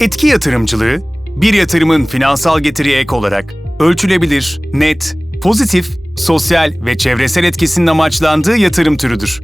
Etki yatırımcılığı, bir yatırımın finansal getiriye ek olarak ölçülebilir, net, pozitif, sosyal ve çevresel etkisinin amaçlandığı yatırım türüdür.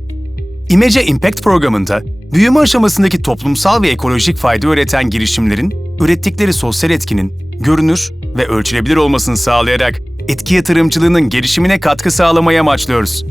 İmece Impact programında büyüme aşamasındaki toplumsal ve ekolojik fayda üreten girişimlerin ürettikleri sosyal etkinin görünür ve ölçülebilir olmasını sağlayarak etki yatırımcılığının gelişimine katkı sağlamayı amaçlıyoruz.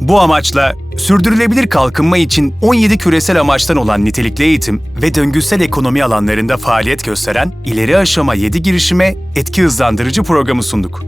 Bu amaçla sürdürülebilir kalkınma için 17 küresel amaçtan olan nitelikli eğitim ve döngüsel ekonomi alanlarında faaliyet gösteren ileri aşama 7 girişime etki hızlandırıcı programı sunduk.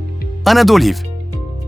Anadolu Hiv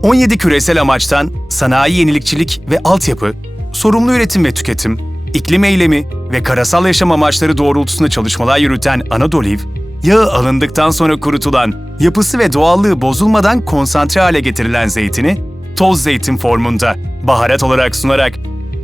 17 küresel amaçtan sanayi yenilikçilik ve altyapı, sorumlu üretim ve tüketim, iklim eylemi ve karasal yaşam amaçları doğrultusunda çalışmalar yürüten Anadolu Hiv, yağı alındıktan sonra kurutulan, yapısı ve doğallığı bozulmadan konsantre hale getirilen zeytini, toz zeytin formunda baharat olarak sunarak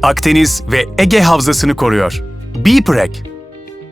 Akdeniz ve Ege havzasını koruyor. BPREC,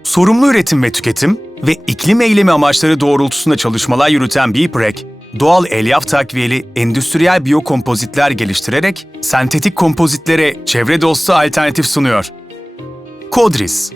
sorumlu üretim ve tüketim ve iklim eylemi amaçları doğrultusunda çalışmalar yürüten BPREC, doğal elyaf takviyeli endüstriyel biyokompozitler geliştirerek sentetik kompozitlere çevre dostu alternatif sunuyor. Kodris,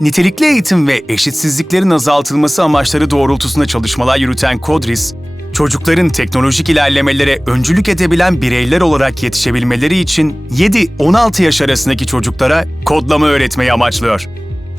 nitelikli eğitim ve eşitsizliklerin azaltılması amaçları doğrultusunda çalışmalar yürüten Kodris, çocukların teknolojik ilerlemelere öncülük edebilen bireyler olarak yetişebilmeleri için 7-16 yaş arasındaki çocuklara kodlama öğretmeyi amaçlıyor.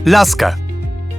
Laska,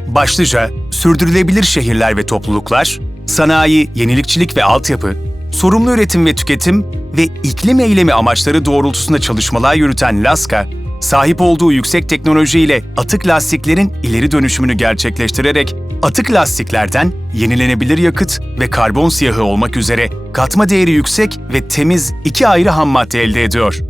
Başlıca sürdürülebilir şehirler ve topluluklar, sanayi, yenilikçilik ve altyapı, sorumlu üretim ve tüketim ve iklim eylemi amaçları doğrultusunda çalışmalar yürüten Laska, sahip olduğu yüksek teknolojiyle atık lastiklerin ileri dönüşümünü gerçekleştirerek atık lastiklerden yenilenebilir yakıt ve karbon siyahı olmak üzere katma değeri yüksek ve temiz iki ayrı ham madde elde ediyor.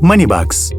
Moneybox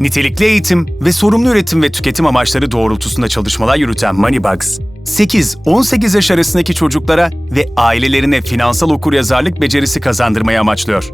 Nitelikli eğitim ve sorumlu üretim ve tüketim amaçları doğrultusunda çalışmalar yürüten Moneybox, 8-18 yaş arasındaki çocuklara ve ailelerine finansal okuryazarlık becerisi kazandırmayı amaçlıyor.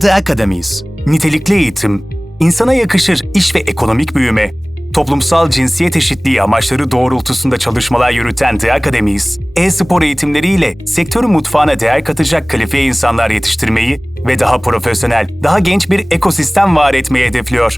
The Academies, nitelikli eğitim, insana yakışır iş ve ekonomik büyüme, toplumsal cinsiyet eşitliği amaçları doğrultusunda çalışmalar yürüten The Academies, e-spor eğitimleriyle sektörün mutfağına değer katacak kalifiye insanlar yetiştirmeyi ve daha profesyonel, daha genç bir ekosistem var etmeyi hedefliyor.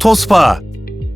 TOSPA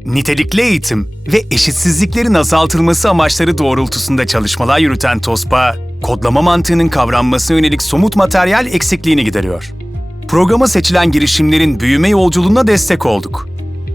Nitelikli eğitim ve eşitsizliklerin azaltılması amaçları doğrultusunda çalışmalar yürüten TOSPA, kodlama mantığının kavranmasına yönelik somut materyal eksikliğini gideriyor. Programa seçilen girişimlerin büyüme yolculuğuna destek olduk.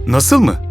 Nasıl mı?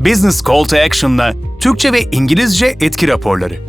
Business Call to Action'la Türkçe ve İngilizce etki raporları.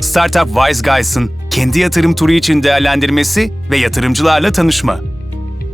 Startup Wise Guys'ın kendi yatırım turu için değerlendirmesi ve yatırımcılarla tanışma.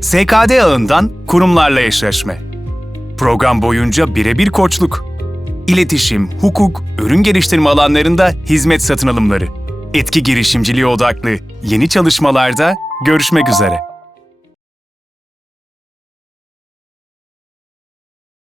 SKD ağından kurumlarla eşleşme. Program boyunca birebir koçluk. İletişim, hukuk, ürün geliştirme alanlarında hizmet satın alımları. Etki girişimciliği odaklı yeni çalışmalarda görüşmek üzere.